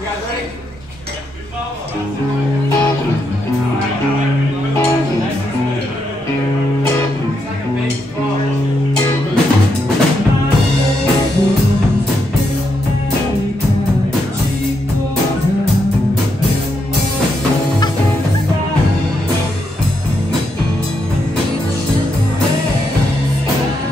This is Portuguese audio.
Obrigado.